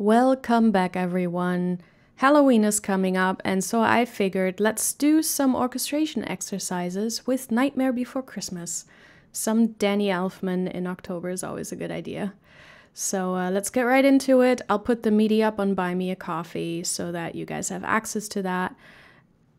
Welcome back, everyone. Halloween is coming up, and so I figured let's do some orchestration exercises with Nightmare Before Christmas. Some Danny Elfman in October is always a good idea. So uh, let's get right into it. I'll put the MIDI up on Buy Me a Coffee so that you guys have access to that.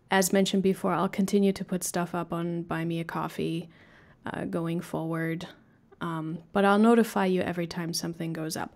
As mentioned before, I'll continue to put stuff up on Buy Me a Coffee uh, going forward, um, but I'll notify you every time something goes up.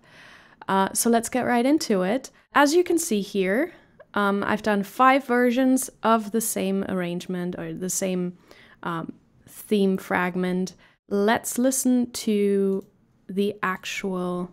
Uh, so let's get right into it. As you can see here, um, I've done five versions of the same arrangement or the same um, theme fragment. Let's listen to the actual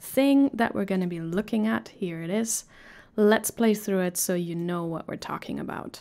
thing that we're going to be looking at. Here it is. Let's play through it so you know what we're talking about.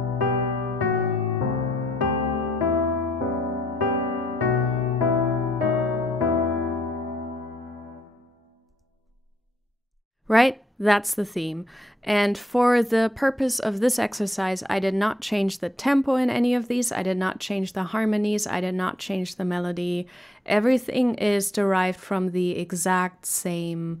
That's the theme. And for the purpose of this exercise, I did not change the tempo in any of these. I did not change the harmonies. I did not change the melody. Everything is derived from the exact same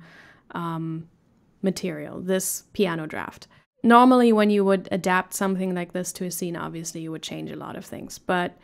um, material, this piano draft. Normally, when you would adapt something like this to a scene, obviously you would change a lot of things. But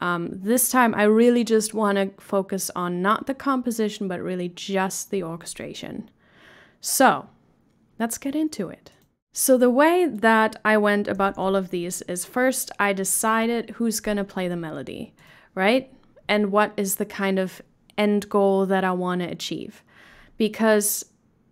um, this time, I really just want to focus on not the composition, but really just the orchestration. So let's get into it. So, the way that I went about all of these is first I decided who's going to play the melody, right? And what is the kind of end goal that I want to achieve. Because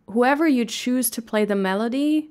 whoever you choose to play the melody,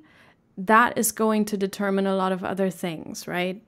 that is going to determine a lot of other things, right?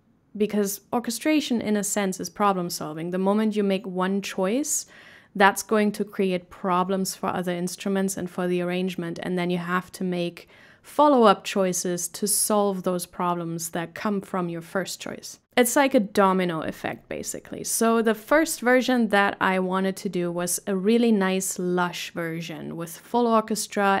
Because orchestration, in a sense, is problem solving. The moment you make one choice, that's going to create problems for other instruments and for the arrangement. And then you have to make follow up choices to solve those problems that come from your first choice. It's like a domino effect, basically. So, the first version that I wanted to do was a really nice, lush version with full orchestra,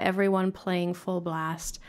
everyone playing full blast.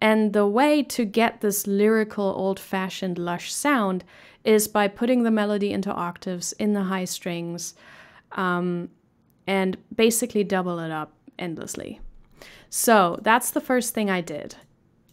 And the way to get this lyrical, old fashioned, lush sound is by putting the melody into octaves in the high strings um, and basically double it up endlessly. So that's the first thing I did.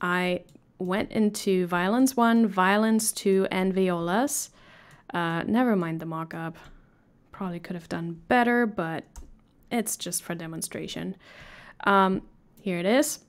I went into violins one, violins two, and violas. Uh, never mind the mock up. Probably could have done better, but it's just for demonstration. Um, here it is.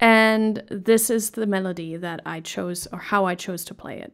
And this is the melody that I chose, or how I chose to play it.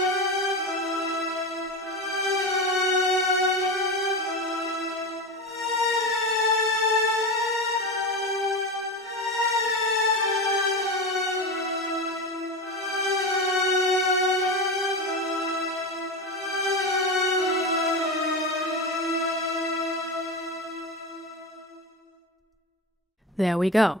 We go.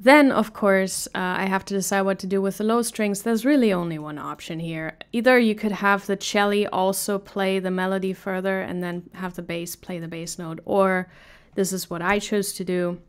Then, of course, uh, I have to decide what to do with the low strings. There's really only one option here. Either you could have the cello also play the melody further and then have the bass play the bass note, or this is what I chose to do.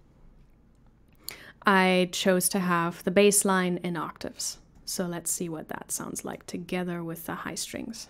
I chose to have the bass line in octaves. So let's see what that sounds like together with the high strings.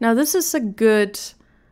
Now, this is a good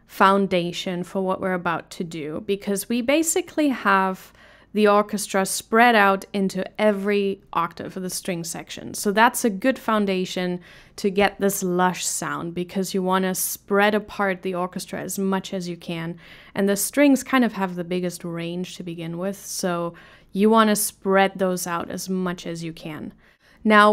foundation for what we're about to do because we basically have the orchestra spread out into every octave of the string section. So that's a good foundation to get this lush sound because you want to spread apart the orchestra as much as you can. And the strings kind of have the biggest range to begin with. So you want to spread those out as much as you can. Now,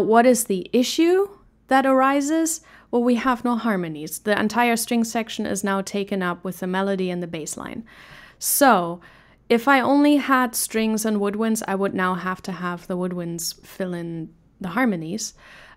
what is the issue that arises? Well, we have no harmonies. The entire string section is now taken up with the melody and the bass line. So, if I only had strings and woodwinds, I would now have to have the woodwinds fill in the harmonies.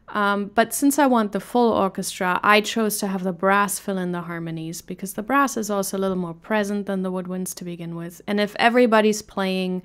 Um, but since I want the full orchestra, I chose to have the brass fill in the harmonies because the brass is also a little more present than the woodwinds to begin with. And if everybody's playing,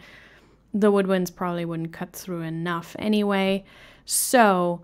the woodwinds probably wouldn't cut through enough anyway. So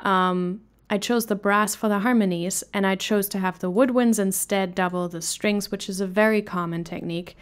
um, I chose the brass for the harmonies, and I chose to have the woodwinds instead double the strings, which is a very common technique.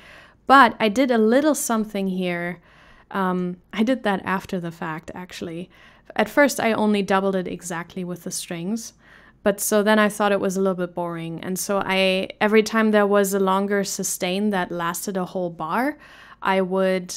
But I did a little something here. Um, I did that after the fact, actually. At first, I only doubled it exactly with the strings. But so then I thought it was a little bit boring. And so I, every time there was a longer sustain that lasted a whole bar, I would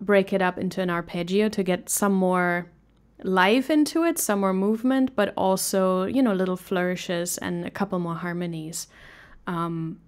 break it up into an arpeggio to get some more life into it, some more movement, but also, you know, little flourishes and a couple more harmonies. Um,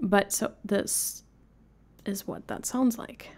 but so this is what that sounds like.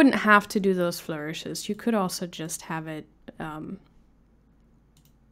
Wouldn't have to do those flourishes. You could also just have it um,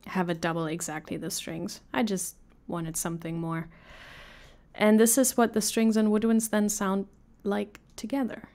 have it double exactly the strings. I just wanted something more. And this is what the strings and woodwinds then sound like together.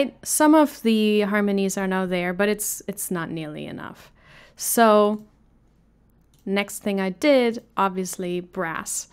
Right? Some of the harmonies are now there, but it's it's not nearly enough. So next thing I did, obviously brass.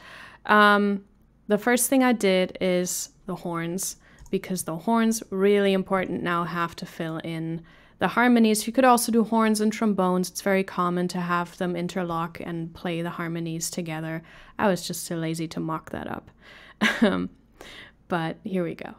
Um, the first thing I did is the horns because the horns really important now have to fill in the harmonies. You could also do horns and trombones. It's very common to have them interlock and play the harmonies together. I was just too lazy to mock that up. but here we go.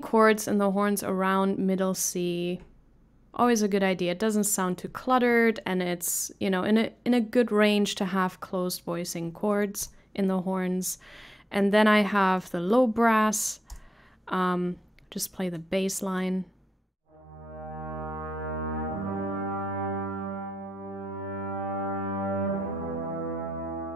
Chords and the horns around middle C, always a good idea. It doesn't sound too cluttered and it's, you know, in a in a good range to have closed voicing chords in the horns. And then I have the low brass, um, just play the bass line.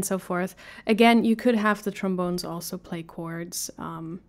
And so forth. Again, you could have the trombones also play chords. Um,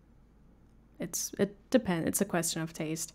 it's it depends. It's a question of taste.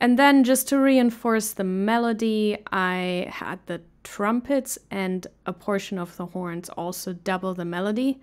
And then just to reinforce the melody, I had the trumpets and a portion of the horns also double the melody.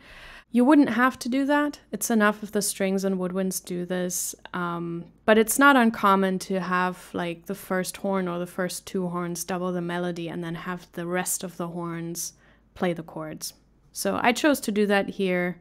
You wouldn't have to do that. It's enough if the strings and woodwinds do this. Um, but it's not uncommon to have like the first horn or the first two horns double the melody and then have the rest of the horns play the chords. So I chose to do that here.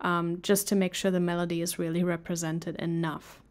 um, just to make sure the melody is really represented enough.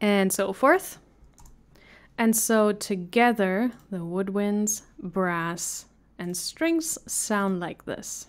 and so forth. And so together, the woodwinds, brass, and strings sound like this.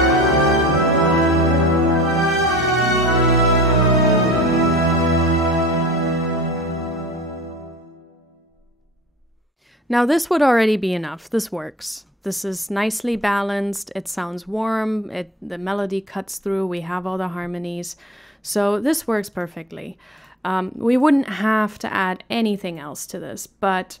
Now this would already be enough. This works. This is nicely balanced. It sounds warm. It, the melody cuts through. We have all the harmonies. So this works perfectly. Um, we wouldn't have to add anything else to this, but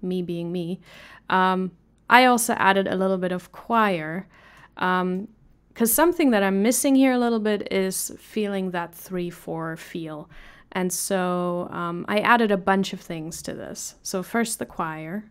me being me, um, I also added a little bit of choir. Because um, something that I'm missing here a little bit is feeling that 3 4 feel. And so um, I added a bunch of things to this. So, first, the choir.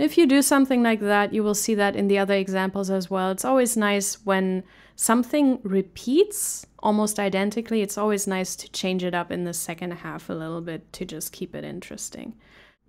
If you do something like that, you will see that in the other examples as well. It's always nice when something repeats almost identically. It's always nice to change it up in the second half a little bit to just keep it interesting.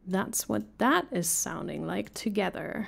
That's what that is sounding like together.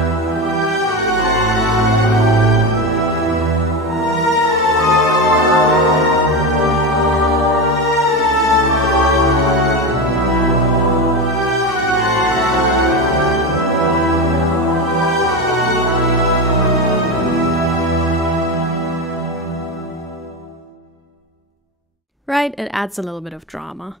Right, it adds a little bit of drama.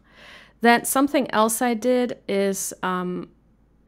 Then something else I did is um,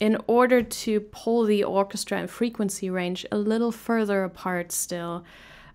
in order to pull the orchestra and frequency range a little further apart still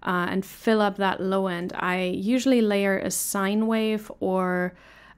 uh, and fill up that low end, I usually layer a sine wave or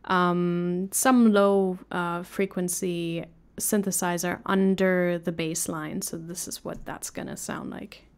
um, some low uh, frequency synthesizer under the bass line. So this is what that's gonna sound like.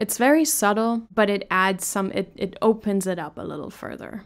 It's very subtle, but it adds some, it, it opens it up a little further.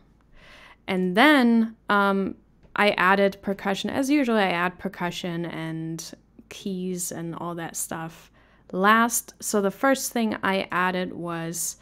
And then um, I added percussion. As usual, I add percussion and keys and all that stuff last. So the first thing I added was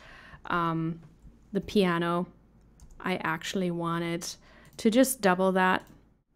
um, the piano. I actually wanted to just double that.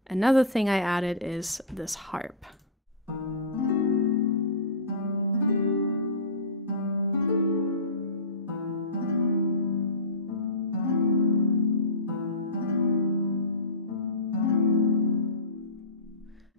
Another thing I added is this harp.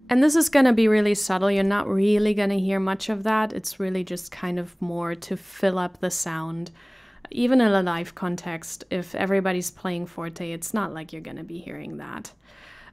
And this is going to be really subtle. You're not really going to hear much of that. It's really just kind of more to fill up the sound. Even in a live context, if everybody's playing forte, it's not like you're going to be hearing that.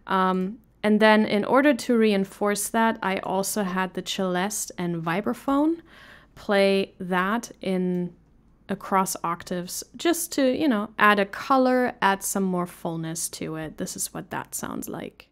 Um, and then in order to reinforce that, I also had the celeste and vibraphone play that in across octaves just to, you know, add a color, add some more fullness to it. This is what that sounds like.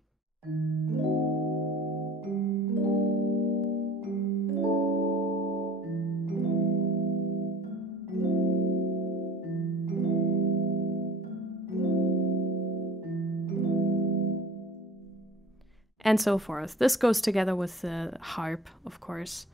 And so forth. This goes together with the harp, of course.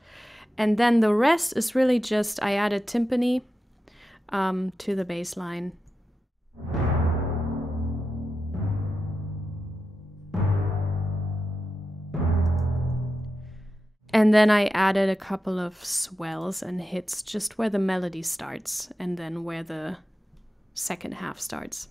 And then the rest is really just I added timpani um, to the bass line. And then I added a couple of swells and hits just where the melody starts and then where the second half starts.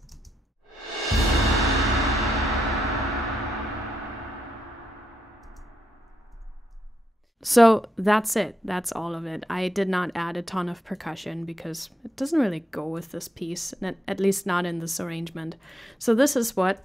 So that's it. That's all of it. I did not add a ton of percussion because it doesn't really go with this piece, at least not in this arrangement. So this is what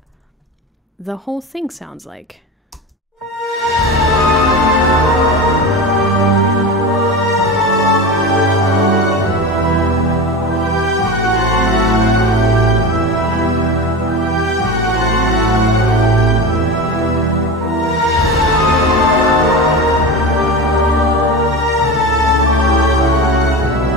the whole thing sounds like.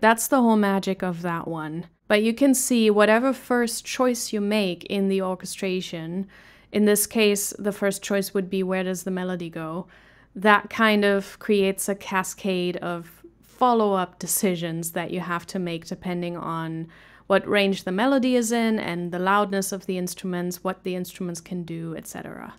That's the whole magic of that one. But you can see whatever first choice you make in the orchestration, in this case, the first choice would be where does the melody go? That kind of creates a cascade of follow up decisions that you have to make depending on what range the melody is in and the loudness of the instruments, what the instruments can do, etc.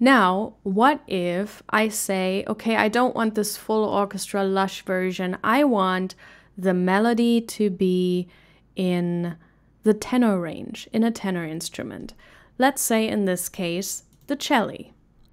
Now, what if I say, okay, I don't want this full orchestra lush version. I want the melody to be in the tenor range, in a tenor instrument. Let's say in this case, the cello,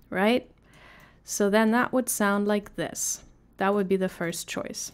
right? So then that would sound like this. That would be the first choice.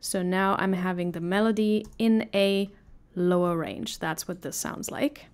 So now I'm having the melody in a lower range. That's what this sounds like.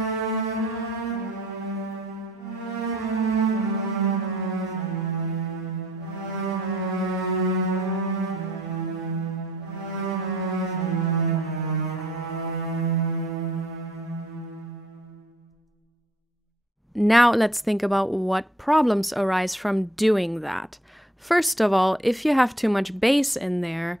Now let's think about what problems arise from doing that. First of all, if you have too much bass in there,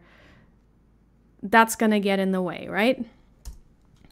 that's going to get in the way, right?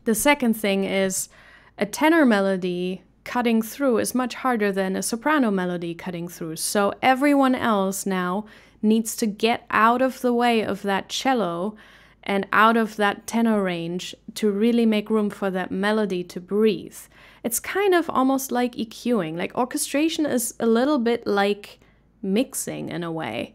The second thing is a tenor melody cutting through is much harder than a soprano melody cutting through. So everyone else now needs to get out of the way of that cello and out of that tenor range to really make room for that melody to breathe it's kind of almost like EQing. Like orchestration is a little bit like mixing in a way,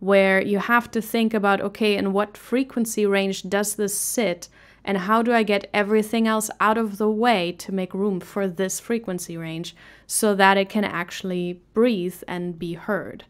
where you have to think about okay, in what frequency range does this sit? And how do I get everything else out of the way to make room for this frequency range so that it can actually breathe and be heard?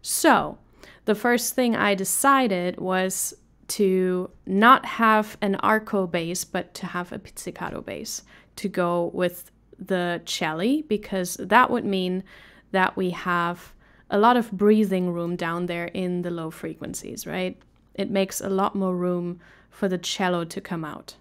So, the first thing I decided was to not have an arco bass, but to have a pizzicato bass to go with the cello because that would mean that we have a lot of breathing room down there in the low frequencies, right? It makes a lot more room for the cello to come out.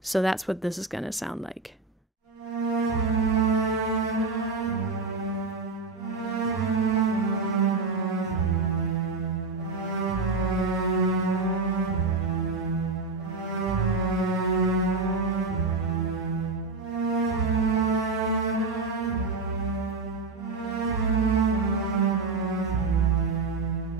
So that's what this is going to sound like.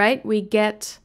Right? We get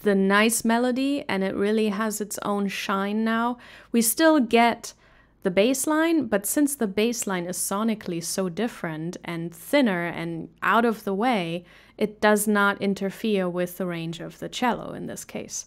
the nice melody and it really has its own shine now. We still get the bass line, but since the bass line is sonically so different and thinner and out of the way, it does not interfere with the range of the cello in this case.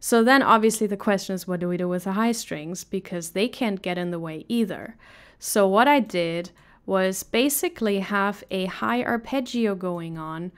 So then obviously the question is what do we do with the high strings because they can't get in the way either. So what I did was basically have a high arpeggio going on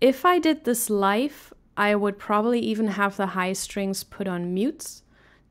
if I did this live, I would probably even have the high strings put on mutes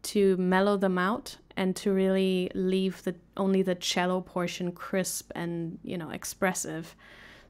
to mellow them out and to really leave the only the cello portion crisp and you know expressive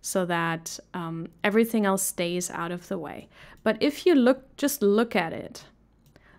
so that um, everything else stays out of the way but if you look just look at it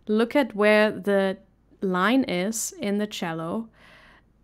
look at where the line is in the cello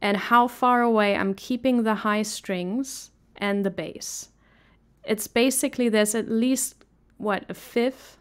and how far away I'm keeping the high strings and the bass. It's basically there's at least what a fifth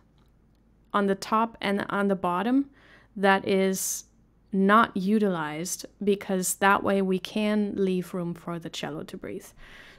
on the top and on the bottom that is not utilized because that way we can leave room for the cello to breathe.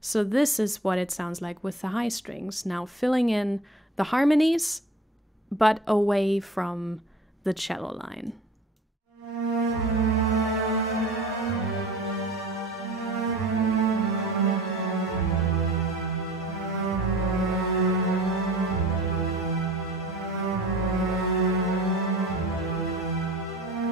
So this is what it sounds like with the high strings. Now filling in the harmonies but away from the cello line.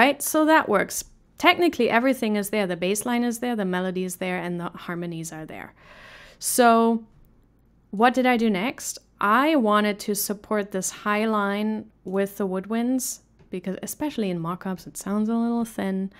Right? So that works. Technically, everything is there. The bass line is there, the melody is there, and the harmonies are there. So, what did I do next? I wanted to support this high line with the woodwinds because, especially in mock ups, it sounds a little thin.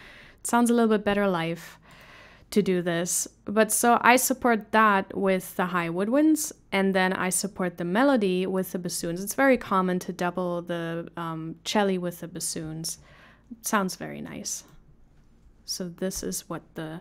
It sounds a little bit better live to do this. But so I support that with the high woodwinds, and then I support the melody with the bassoons. It's very common to double the um, cello with the bassoons sounds very nice. So this is what the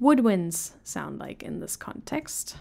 woodwinds sound like in this context.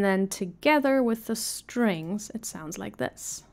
And then together with the strings, it sounds like this.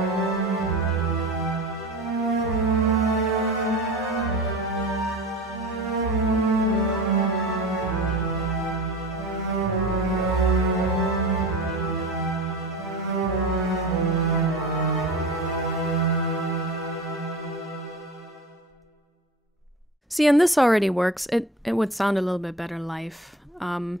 See, and this already works. It it would sound a little bit better live. Um,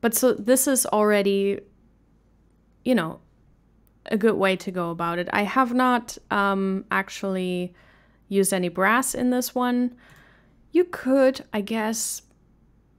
but so this is already, you know, a good way to go about it. I have not um, actually used any brass in this one. You could, I guess,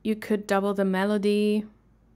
you could double the melody.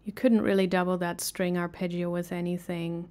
You couldn't really double that string arpeggio with anything.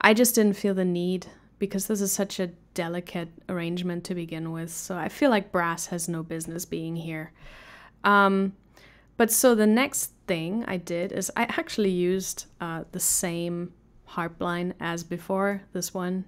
I just didn't feel the need because this is such a delicate arrangement to begin with. So I feel like brass has no business being here. Um, but so the next thing I did is I actually used uh, the same harp line as before, this one.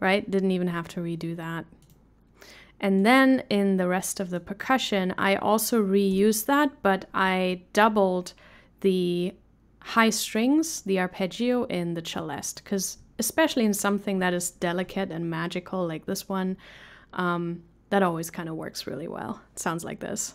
Right? Didn't even have to redo that. And then in the rest of the percussion, I also reused that, but I doubled the high strings, the arpeggio in the celeste, because especially in something that is delicate and magical like this one, um, that always kind of works really well. It sounds like this.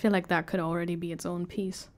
Feel like that could already be its own piece.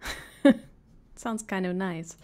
Sounds kind of nice.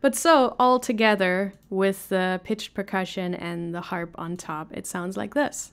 But so, all together with the pitched percussion and the harp on top, it sounds like this.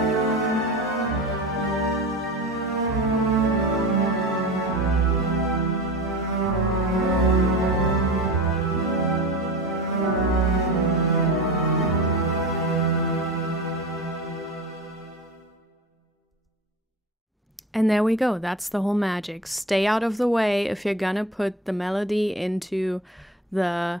There we go. That's the whole magic. Stay out of the way if you're gonna put the melody into the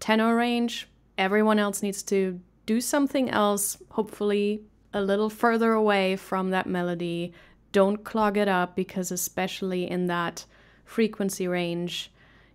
tenor range. Everyone else needs to do something else, hopefully a little further away from that melody. Don't clog it up because, especially in that frequency range,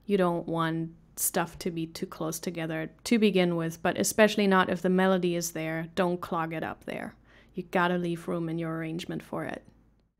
you don't want stuff to be too close together to begin with, but especially not if the melody is there. Don't clog it up there. You gotta leave room in your arrangement for it.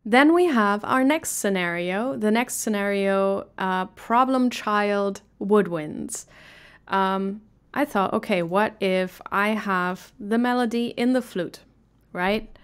Then we have our next scenario. The next scenario, uh, problem child woodwinds. Um, I thought, okay, what if I have the melody in the flute, right?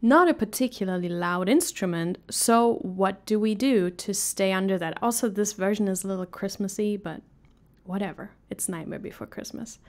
Not a particularly loud instrument, so what do we do to stay under that? Also, this version is a little Christmassy, but whatever. It's Nightmare Before Christmas.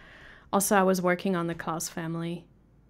Also, I was working on the Claus family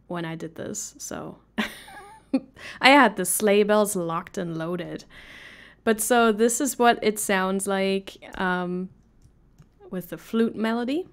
when I did this, so I had the sleigh bells locked and loaded. But so this is what it sounds like um, with the flute melody.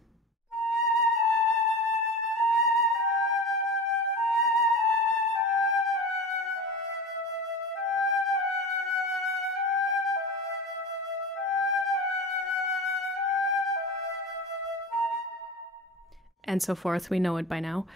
and so forth. We know it by now.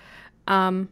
Um,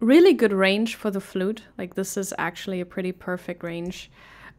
really good range for the flute. Like this is actually a pretty perfect range.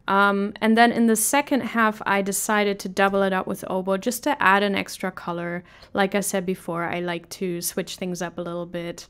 Um, and then in the second half, I decided to double it up with oboe just to add an extra color. Like I said before, I like to switch things up a little bit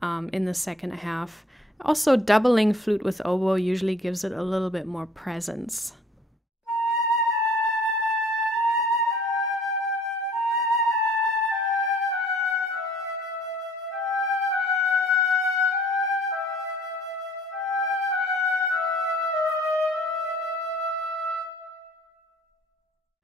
um, in the second half. Also, doubling flute with oboe usually gives it a little bit more presence.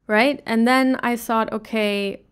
Right? And then I thought, okay,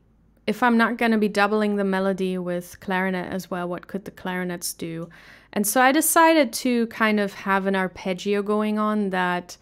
if I'm not going to be doubling the melody with clarinet as well, what could the clarinets do? And so I decided to kind of have an arpeggio going on that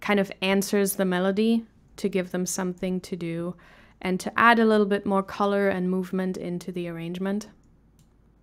kind of answers the melody to give them something to do and to add a little bit more color and movement into the arrangement.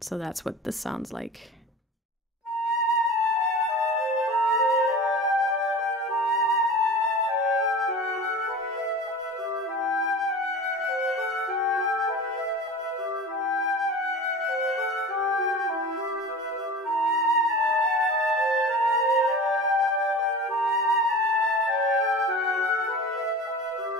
So that's what this sounds like.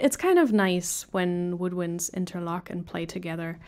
It's kind of nice when woodwinds interlock and play together.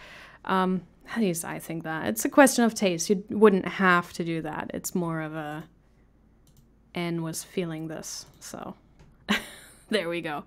Um, you say I think that? It's a question of taste. You wouldn't have to do that. It's more of a N was feeling this. So there we go.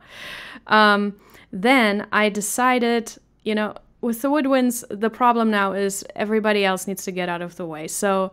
Um, then I decided, you know, with the woodwinds, the problem now is everybody else needs to get out of the way. So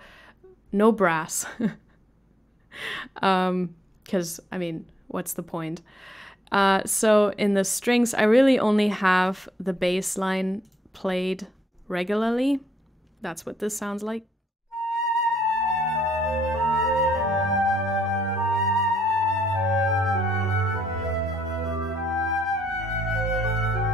no brass. um, because I mean, what's the point? Uh, so in the strings, I really only have the bass line played regularly. That's what this sounds like.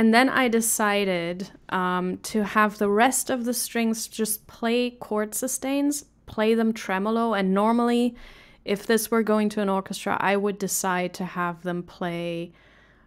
And then I decided um, to have the rest of the strings just play chord sustains, play them tremolo. And normally, if this were going to an orchestra, I would decide to have them play,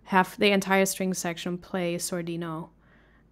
have the entire string section play sordino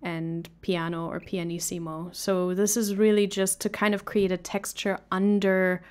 and piano or pianissimo. So this is really just to kind of create a texture under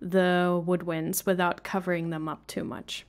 the woodwinds without covering them up too much.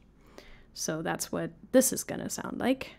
So that's what this is going to sound like.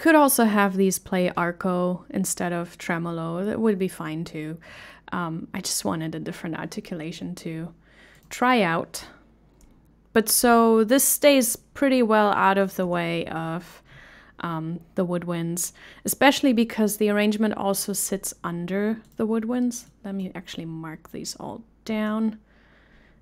Could also have these play arco instead of tremolo. That would be fine too. Um, I just wanted a different articulation to try out. But so this stays pretty well out of the way of um, the woodwinds, especially because the arrangement also sits under the woodwinds. Let me actually mark these all down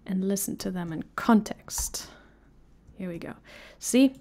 and listen to them in context. Here we go. See,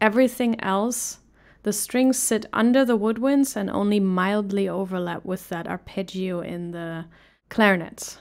everything else, the strings sit under the woodwinds and only mildly overlap with that arpeggio in the clarinets,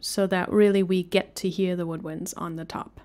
so that really we get to hear the woodwinds on the top.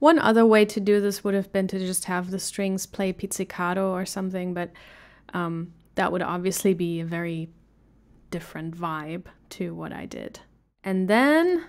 One other way to do this would have been to just have the strings play pizzicato or something, but um, that would obviously be a very different vibe to what I did. And then,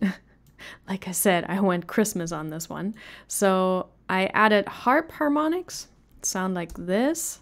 like I said, I went Christmas on this one. So I added harp harmonics, sound like this.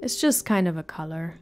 It's just kind of a color.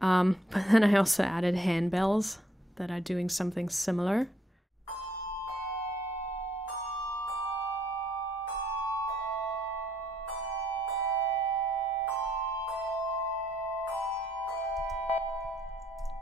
Um, but then I also added handbells that are doing something similar.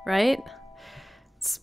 Right? It's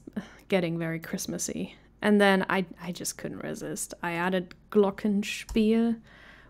getting very Christmassy. And then I, I just couldn't resist. I added Glockenspiel,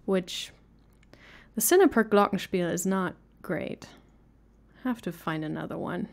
which the CinePerc Glockenspiel is not great have to find another one.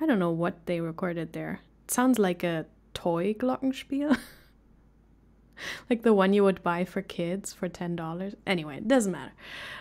I don't know what they recorded there. It sounds like a toy glockenspiel. like the one you would buy for kids for $10. Anyway, it doesn't matter.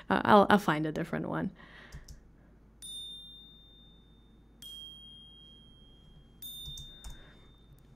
Uh, I'll, I'll find a different one.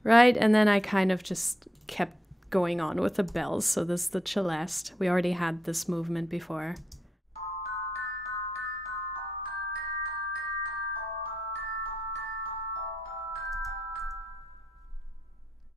Right, and then I kind of just kept going on with the bells. So this is the celeste. We already had this movement before.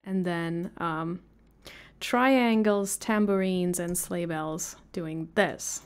And then um, triangles, tambourines, and sleigh bells doing this.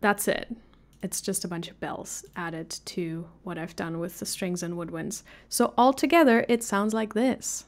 That's it. It's just a bunch of bells added to what I've done with the strings and woodwinds. So altogether, it sounds like this.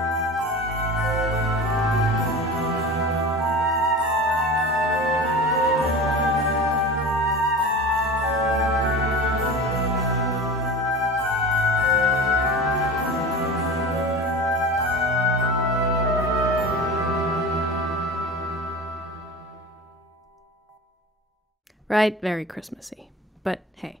Right? Very Christmassy. But hey,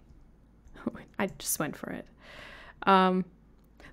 I just went for it. Um,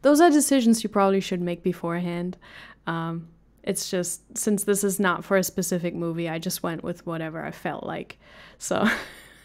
those are decisions you probably should make beforehand. Um, it's just since this is not for a specific movie, I just went with whatever I felt like. So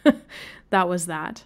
that was that.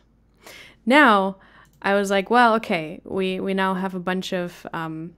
Now I was like, well, okay, we we now have a bunch of um,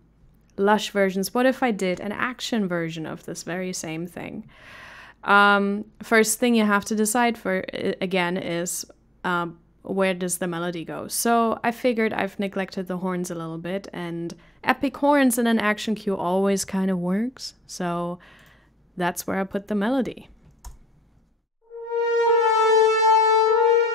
lush versions. What if I did an action version of this very same thing? Um, first thing you have to decide for again is um, where does the melody go? So I figured I've neglected the horns a little bit, and epic horns in an action cue always kind of works. So that's where I put the melody.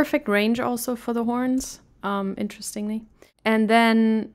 Perfect range also for the horns, um, interestingly. And then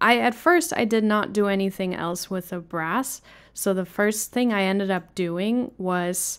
I at first I did not do anything else with the brass. So the first thing I ended up doing was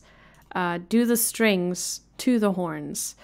uh, do the strings to the horns.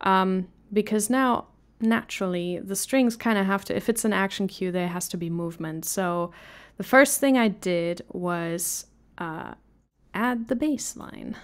Um, because now naturally the strings kind of have to if it's an action cue there has to be movement so the first thing i did was uh, add the bass line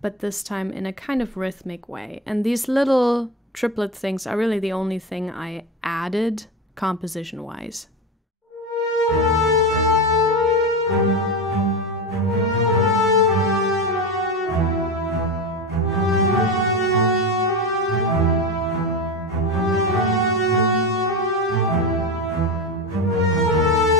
but this time in a kind of rhythmic way. And these little triplet things are really the only thing i added composition wise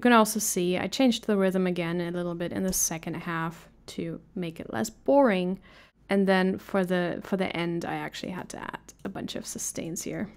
You can also see I changed the rhythm again a little bit in the second half to make it less boring. And then for the for the end, I actually had to add a bunch of sustains here.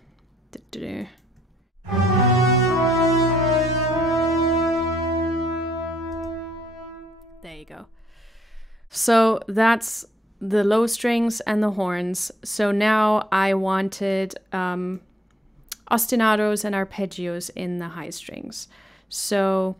There you go. So that's the low strings and the horns. So now I wanted um, ostinatos and arpeggios in the high strings. So,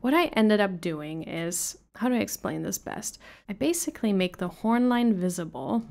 what I ended up doing is how do I explain this best? I basically make the horn line visible.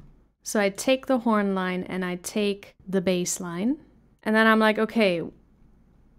So, I take the horn line and I take the bass line, and then I'm like, okay,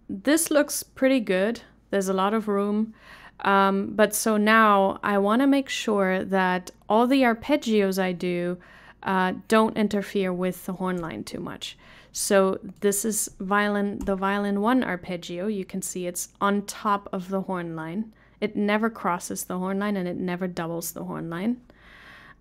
this looks pretty good. There's a lot of room. Um, but so now I want to make sure that all the arpeggios I do uh, don't interfere with the horn line too much. So this is violin, the violin one arpeggio. You can see it's on top of the horn line. It never crosses the horn line and it never doubles the horn line.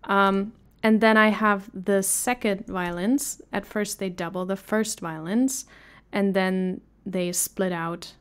Um, and then I have the second violins. At first they double the first violins and then they split out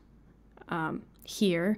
um, here.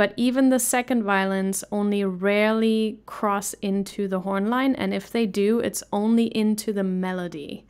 But even the second violins only rarely cross into the horn line. And if they do, it's only into the melody.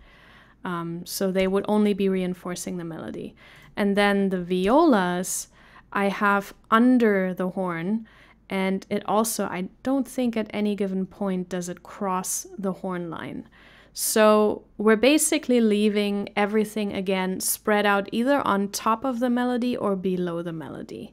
Um, so they would only be reinforcing the melody. And then the violas, I have under the horn, and it also, I don't think at any given point does it cross the horn line. So we're basically leaving everything again spread out either on top of the melody or below the melody.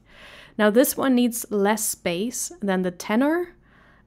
Now, this one needs less space than the tenor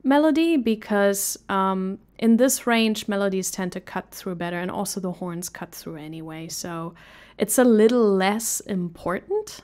melody because um, in this range, melodies tend to cut through better, and also the horns cut through anyway. So it's a little less important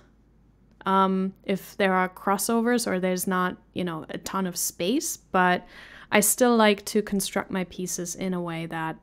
um, if there are crossovers or there's not, you know, a ton of space. But I still like to construct my pieces in a way that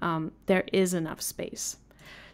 um, there is enough space.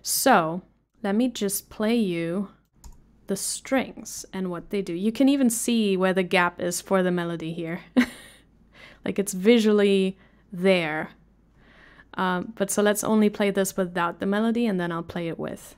So let me just play you the strings and what they do. You can even see where the gap is for the melody here. like it's visually there. Um, but so let's only play this without the melody and then I'll play it with.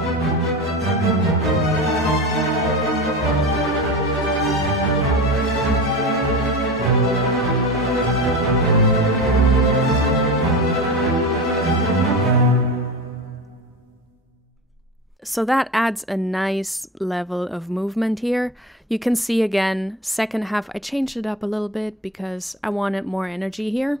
So that adds a nice level of movement here. You can see again, second half, I changed it up a little bit because I wanted more energy here.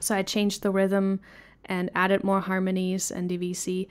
So I changed the rhythm and added more harmonies and divisi.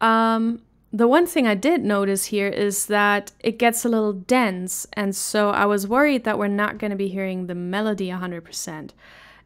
Um, the one thing I did notice here is that it gets a little dense, and so I was worried that we're not going to be hearing the melody 100%.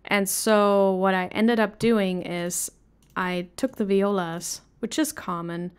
And so what I ended up doing is I took the violas, which is common,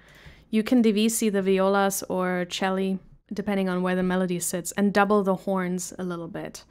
you can divisi the violas or celli, depending on where the melody sits, and double the horns a little bit.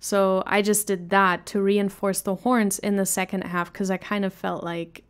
So I just did that to reinforce the horns in the second half because I kind of felt like,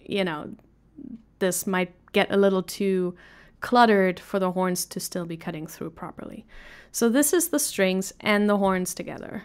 you know, this might get a little too cluttered for the horns to still be cutting through properly. So this is the strings and the horns together.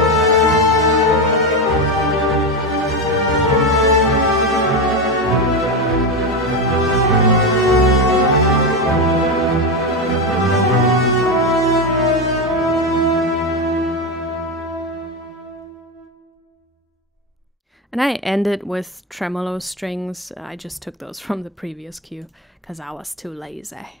And I ended with tremolo strings. I just took those from the previous cue because I was too lazy.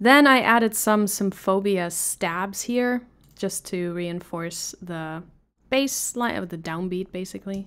Then I added some Symphobia stabs here just to reinforce the bass line of the downbeat basically.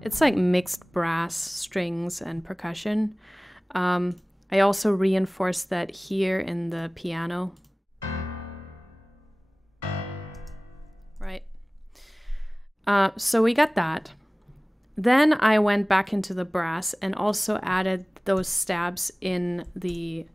It's like mixed brass, strings, and percussion. Um, I also reinforced that here in the piano. Uh, so we got that. Then I went back into the brass and also added those stabs in the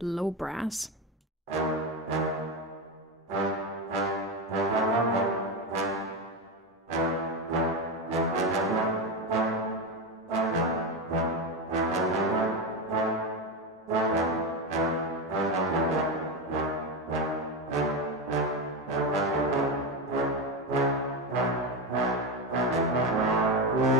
low brass.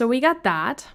So we got that.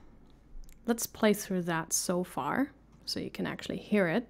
Let's play through that so far so you can actually hear it.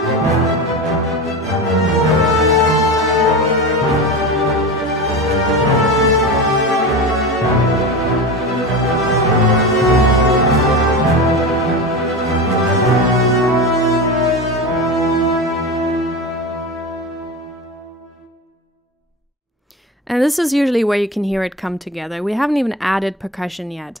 Is usually where you can hear it come together. We haven't even added percussion yet,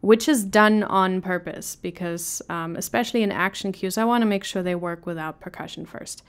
which is done on purpose because, um, especially in action cues, I want to make sure they work without percussion first.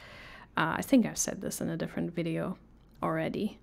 Uh, I think I've said this in a different video already.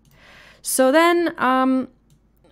So then, um,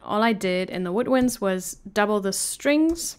all I did in the woodwinds was double the strings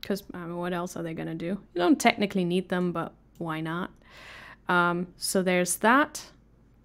because mean, what else are they going to do? You don't technically need them, but why not? Um, so there's that.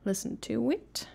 Listen to it.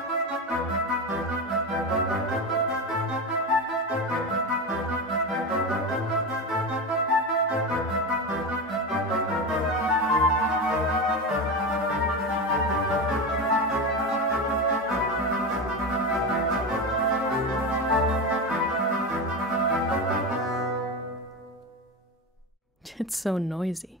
So noisy.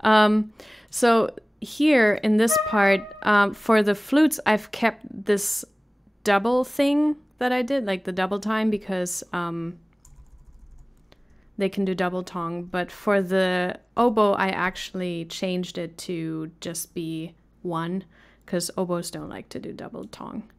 Um, so here in this part, um, for the flutes, I've kept this double thing that I did, like the double time, because um, they can do double tongue. But for the oboe, I actually changed it to just be one, because oboes don't like to do double tongue.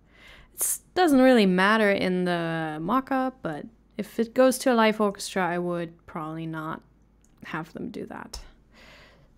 It doesn't really matter in the mock-up, but if it goes to a live orchestra, I would probably not have them do that.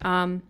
Um,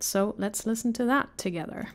so let's listen to that together.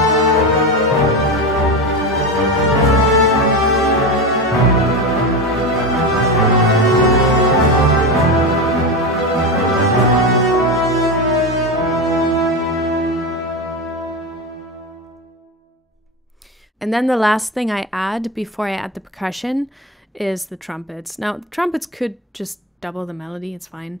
And then the last thing I add before I add the percussion is the trumpets. Now, trumpets could just double the melody, it's fine.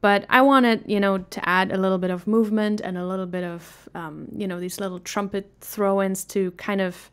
But I wanted, you know, to add a little bit of movement and a little bit of, um, you know, these little trumpet throw-ins to kind of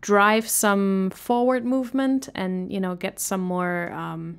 drive some forward movement and, you know, get some more, um,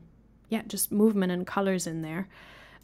yeah, just movement and colors in there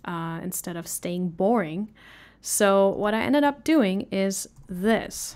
uh, instead of staying boring. So what I ended up doing is this.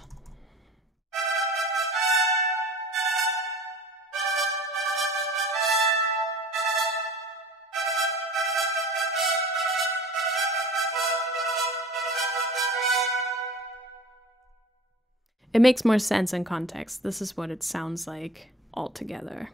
It makes more sense in context. This is what it sounds like altogether.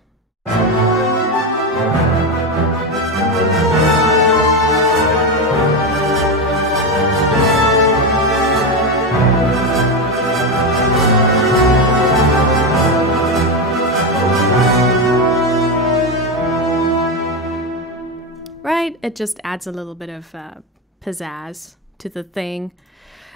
Right? It just adds a little bit of uh, pizzazz to the thing.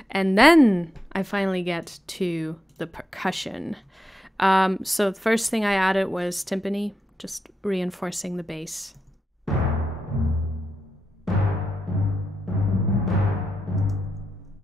And then I finally get to the percussion. Um, so the first thing I added was timpani, just reinforcing the bass.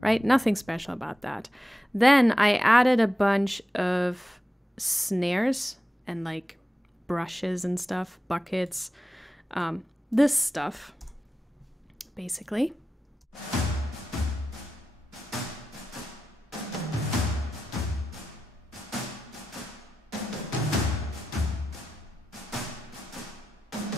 Right? Nothing special about that. Then I added a bunch of snares and like brushes and stuff, buckets, um, this stuff, basically.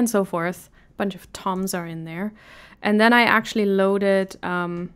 And so forth. A bunch of toms are in there. And then I actually loaded um,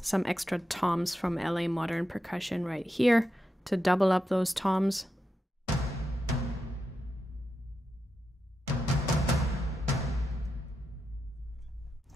some extra toms from LA Modern Percussion right here to double up those toms.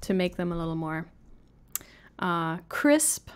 To make them a little more uh, crisp.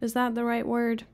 Is that the right word?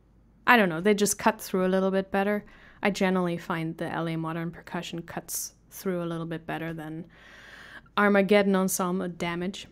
I don't know. They just cut through a little bit better. I generally find the LA Modern Percussion cuts through a little bit better than Armageddon Ensemble Damage.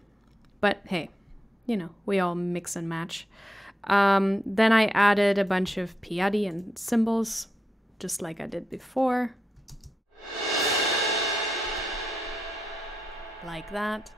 But hey, you know, we all mix and match. Um, then I added a bunch of piatti and cymbals, just like I did before. Like that.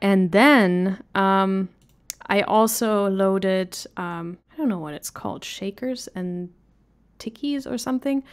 And then um, I also loaded, um, I don't know what it's called, shakers and tickies or something,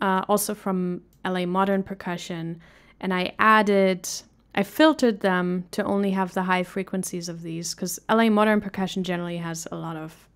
uh, also from LA Modern Percussion, and I added, I filtered them to only have the high frequencies of these because LA Modern Percussion generally has a lot of,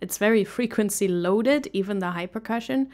it's very frequency loaded, even the high percussion,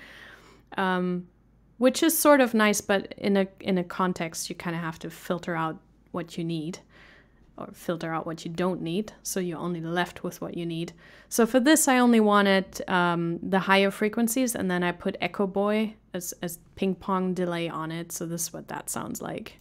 um, which is sort of nice, but in a in a context, you kind of have to filter out what you need or filter out what you don't need. So you're only left with what you need. So for this, I only wanted um, the higher frequencies and then I put Echo Boy as, as ping pong delay on it. So this is what that sounds like.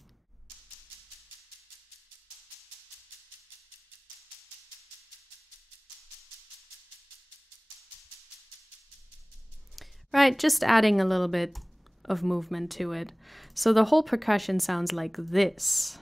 Right, just adding a little bit of movement to it. So the whole percussion sounds like this.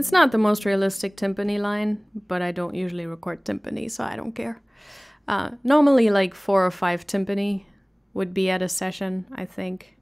It's not the most realistic timpani line, but I don't usually record timpani, so I don't care. Uh, normally, like four or five timpani would be at a session, I think.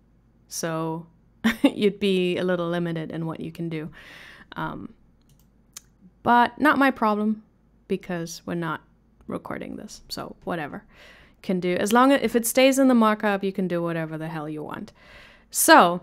So you'd be a little limited in what you can do. Um, but not my problem because we're not recording this. So whatever. Can do as long as if it stays in the mock-up, you can do whatever the hell you want. So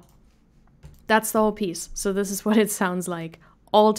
that's the whole piece. So this is what it sounds like all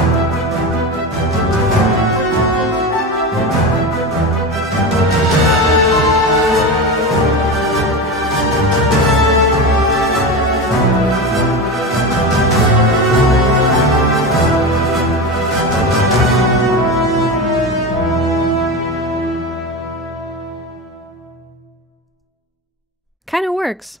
kind of works.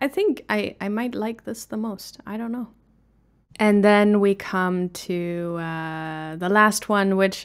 I think I, I might like this the most. I don't know. And then we come to uh, the last one, which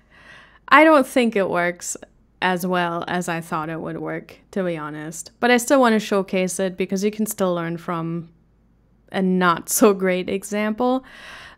I don't think it works as well as I thought it would work, to be honest. But I still want to showcase it because you can still learn from a not so great example.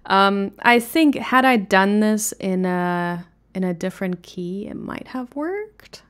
Um, I think had I done this in a in a different key, it might have worked.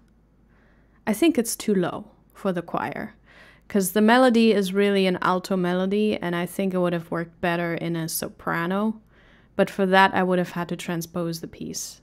I think it's too low for the choir because the melody is really an alto melody and I think it would have worked better in a soprano. But for that, I would have had to transpose the piece.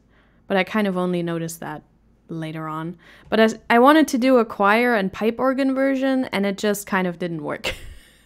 But I kind of only noticed that later on. But as I wanted to do a choir and pipe organ version, and it just kind of didn't work.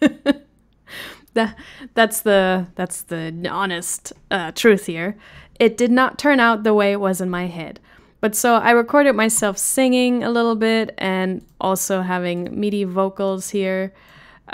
that, that's the that's the honest uh, truth here. It did not turn out the way it was in my head. But so I recorded myself singing a little bit and also having MIDI vocals here.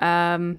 Um,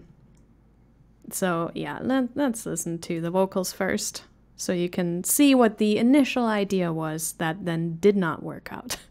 so yeah, let, let's listen to the vocals first so you can see what the initial idea was that then did not work out.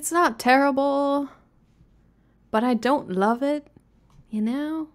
it's not terrible, but I don't love it, you know?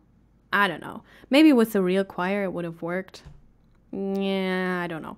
I don't know. Maybe with the real choir it would have worked. Yeah, I don't know.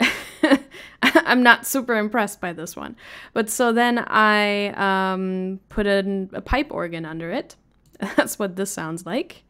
I'm not super impressed by this one. But so then I um, put a, a pipe organ under it. That's what this sounds like.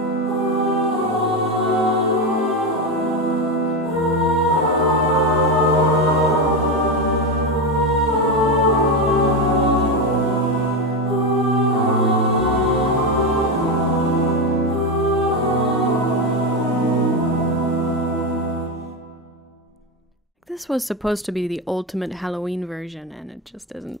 This was supposed to be the ultimate Halloween version, and it just isn't.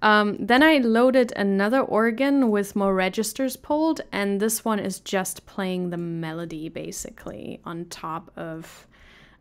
Um, then I loaded another organ with more registers pulled, and this one is just playing the melody basically on top of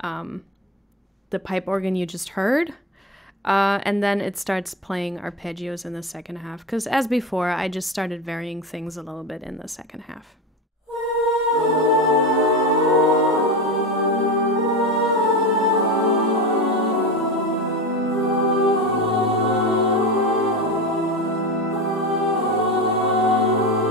um, the pipe organ you just heard. Uh, and then it starts playing arpeggios in the second half, because as before, I just started varying things a little bit in the second half.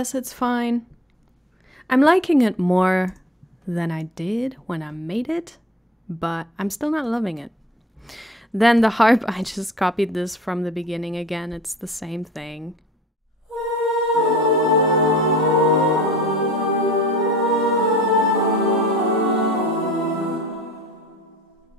Guess it's fine. I'm liking it more than I did when I made it, but I'm still not loving it. Then the harp, I just copied this from the beginning again. It's the same thing.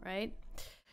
Right?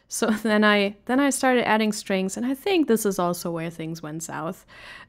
So then I then I started adding strings, and I think this is also where things went south.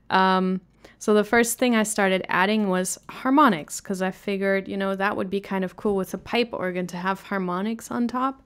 Um, so the first thing I started adding was harmonics because I figured, you know, that would be kind of cool with a pipe organ to have harmonics on top.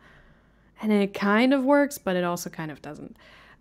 And it kind of works, but it also kind of doesn't.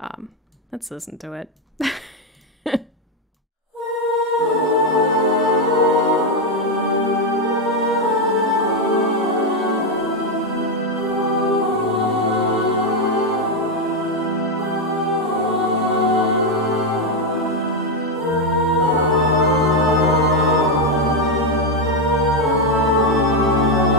Um, let's listen to it.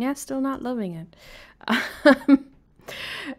yeah, still not loving it.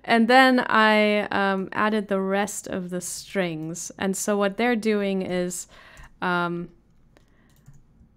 and then I um, added the rest of the strings. And so what they're doing is um,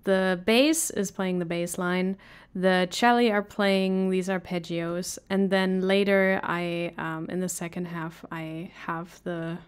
the bass is playing the bass line, the celli are playing these arpeggios, and then later I, um, in the second half, I have the,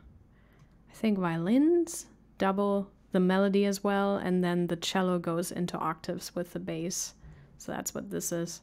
I think violins double the melody as well, and then the cello goes into octaves with the bass. So that's what this is.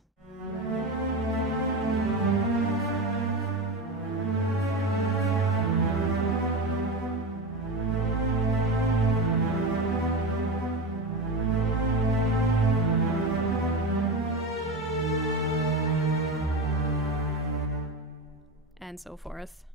And so forth.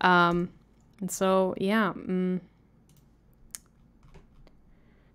Um, and so, yeah, mm,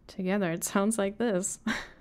together it sounds like this.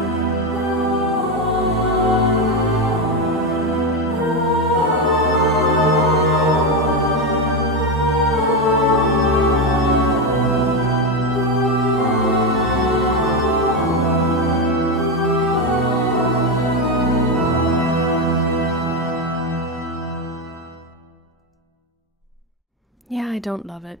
don't love it.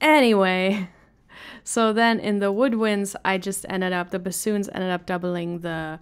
Anyway, so then in the woodwinds, I just ended up, the bassoons ended up doubling the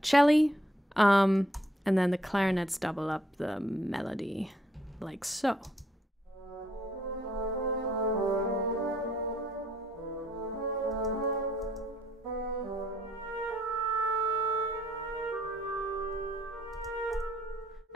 cello, um, and then the clarinets double up the melody, like so.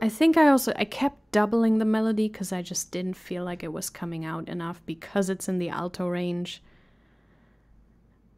I think I also I kept doubling the melody because I just didn't feel like it was coming out enough because it's in the alto range.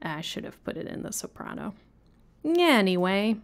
I should have put it in the soprano. Anyway,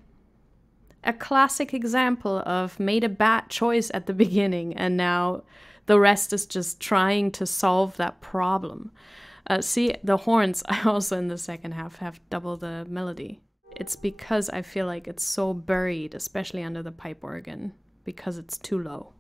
a classic example of made a bad choice at the beginning and now the rest is just trying to solve that problem. Uh, see, the horns, I also in the second half have double the melody. It's because I feel like it's so buried, especially under the pipe organ because it's too low.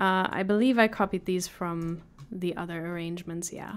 Uh, I believe I copied these from the other arrangements, yeah.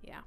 Yeah.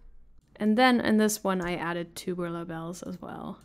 And then in this one I added tubular bells as well.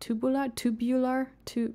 Tubular? Tubular? Tu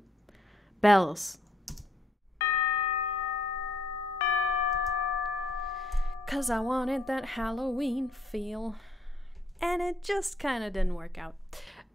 bells. Cause I wanted that Halloween feel. And it just kind of didn't work out.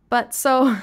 But so,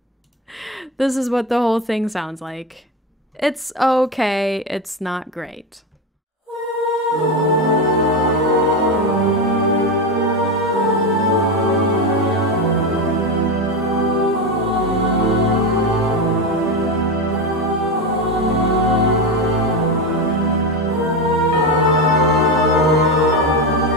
this is what the whole thing sounds like. It's okay, it's not great.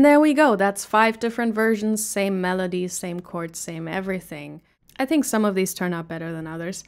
And there we go. That's five different versions, same melodies, same chords, same everything. I think some of these turn out better than others.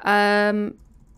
Um,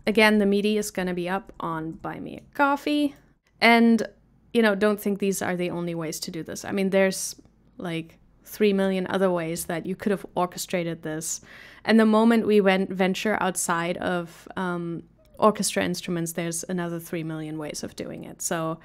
again, the MIDI is going to be up on Buy Me a Coffee. And, you know, don't think these are the only ways to do this. I mean, there's like three million other ways that you could have orchestrated this. And the moment we went venture outside of um, orchestra instruments, there's another three million ways of doing it. So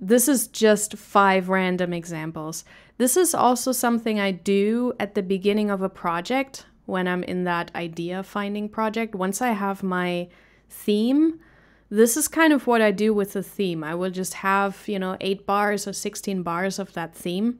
this is just five random examples. This is also something I do at the beginning of a project when I'm in that idea finding project. Once I have my theme, this is kind of what I do with the theme. I will just have, you know, eight bars or 16 bars of that theme.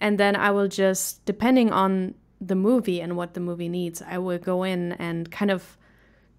And then I will just, depending on the movie and what the movie needs, I will go in and kind of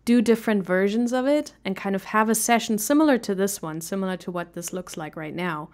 do different versions of it and kind of have a session similar to this one, similar to what this looks like right now,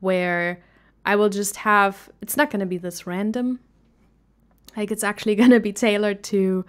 where I will just have it's not going to be this random. Like it's actually going to be tailored to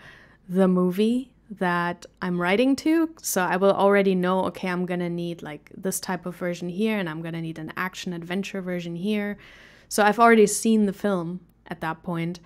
the movie that I'm writing to. So I will already know, okay, I'm going to need like this type of version here and I'm going to need an action adventure version here. So I've already seen the film at that point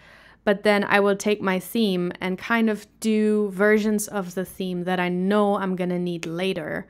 but then I will take my theme and kind of do versions of the theme that I know I'm going to need later.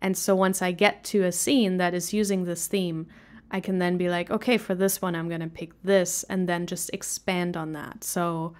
And so once I get to a scene that is using this theme, I can then be like, okay, for this one, I'm going to pick this and then just expand on that. So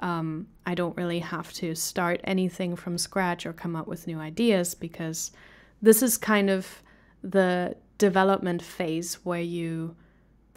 um, I don't really have to start anything from scratch or come up with new ideas because this is kind of the development phase where you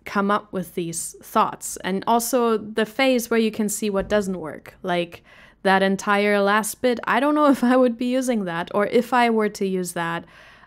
come up with these thoughts. And also the phase where you can see what doesn't work like that entire last bit. I don't know if i would be using that or if i were to use that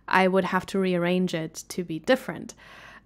i would have to rearrange it to be different.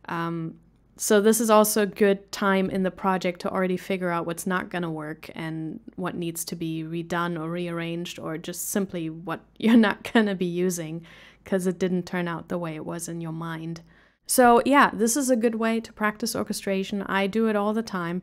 Um, so this is also a good time in the project to already figure out what's not going to work and what needs to be redone or rearranged or just simply what you're not going to be using because it didn't turn out the way it was in your mind. So yeah, this is a good way to practice orchestration. I do it all the time.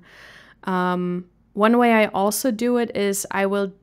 Um, one way I also do it is I will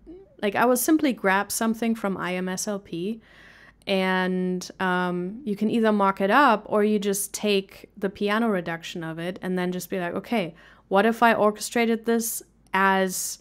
like I will simply grab something from IMSLP and um, you can either mark it up or you just take the piano reduction of it and then just be like, okay, what if I orchestrated this as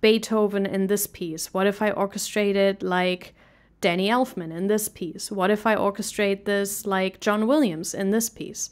Beethoven in this piece? What if I orchestrated like Danny Elfman in this piece? What if I orchestrate this like John Williams in this piece?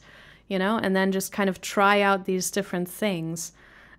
You know, and then just kind of try out these different things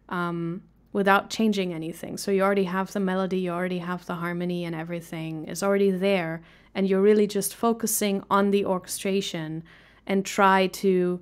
um, without changing anything. So you already have the melody, you already have the harmony, and everything is already there and you're really just focusing on the orchestration and try to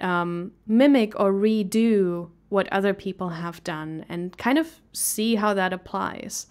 um, mimic or redo what other people have done and kind of see how that applies.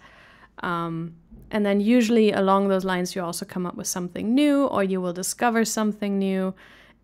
Um, and then, usually, along those lines, you also come up with something new or you will discover something new.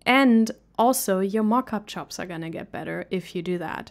And also, your mock-up chops are going to get better if you do that.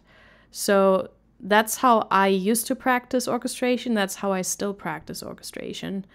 So, that's how I used to practice orchestration. That's how I still practice orchestration.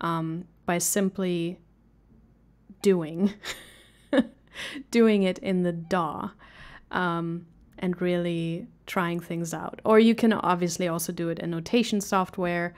Um, by simply doing doing it in the DAW um, and really trying things out. Or you can obviously also do it in notation software.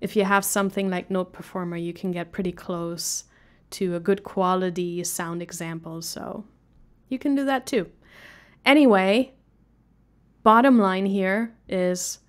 If you have something like NotePerformer, you can get pretty close to a good quality sound example. So you can do that too. Anyway, bottom line here is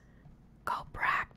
go practice.